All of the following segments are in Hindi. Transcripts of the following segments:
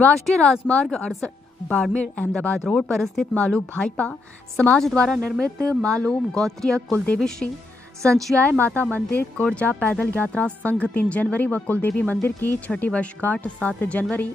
राष्ट्रीय राजमार्ग अड़सठ, बाड़मेर, अहमदाबाद रोड पर स्थित मालूम भाईपा समाज द्वारा निर्मित मालूम गौत्रीय कुलदेवी श्री संचियाय माता मंदिर, कोरजा पैदल यात्रा संघ तीन जनवरी व कुलदेवी मंदिर की छठी वर्षगांठ सात जनवरी,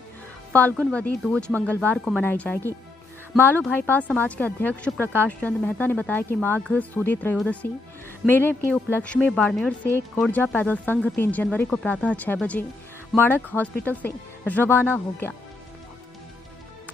फाल्गुनवदी दूज मंगलवार को मनाई जाएगी। मालू भाईपा समाज के अध्यक्ष प्रकाश चंद मेहता ने बताया कि माघ सूदी त्रयोदशी मेले के उपलक्ष्य में बाड़मेर से कोरजा पैदल संघ तीन जनवरी को प्रातः छह बजे माणक हॉस्पिटल से रवाना हो गया।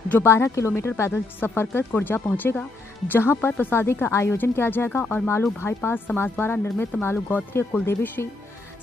जो 12 किलोमीटर पैदल सफ़र कर कुर्जा पहुंचेगा, जहाँ पर प्रसादी का आयोजन किया जाएगा और मालू भाईपास समाज द्वारा निर्मित मालू गौत्रीय कुलदेवी श्री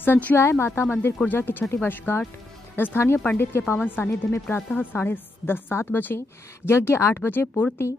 संचुआ माता मंदिर कुर्जा की छठी वर्षगांठ स्थानीय पंडित के पावन सानिध्य में प्रातः साढ़े दस सात बजे, यज्ञ आठ बजे पूर्ति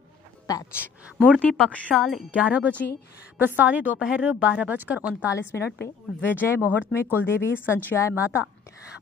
पैच। मूर्ति पक्षाल ग्यारह बजे, प्रसादी दोपहर बारह बजकर उनतालीस मिनट पे, विजय मुहूर्त में कुलदेवी संचियाय माता।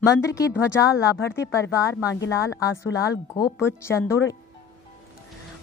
मंदिर की ध्वजा, लाभार्थी परिवार, मांगीलाल, आसूलाल, गोप, चंदुर।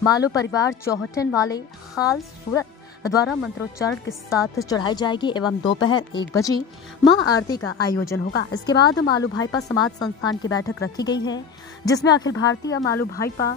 मालू परिवार, चौहटन वाले, हाल सूरत द्वारा मंत्रोच्चारण के साथ चढ़ाई जाएगी एवं दोपहर एक बजे महा आरती का आयोजन होगा। इसके बाद मालू भाईपा समाज संस्थान की बैठक रखी गई है, जिसमें अखिल भारतीय मालू भाईपा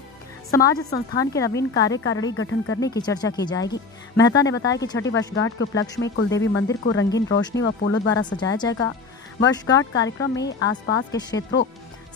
समाज संस्थान के नवीन कार्यकारिणी गठन करने की चर्चा की जाएगी। मेहता ने बताया कि छठी वर्षगांठ के उपलक्ष्य में कुलदेवी मंदिर को रंगीन रोशनी व फूलों द्वारा सजाया जाएगा। वर्षगांठ कार्यक्रम में आसपास के क्षेत्रों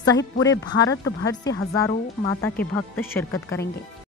सहित पूरे भारत भर से हज़ारों माता के भक्त शिरकत करेंगे।